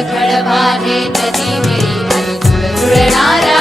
खडखड माझे नदी मेरी धुळधुळणारा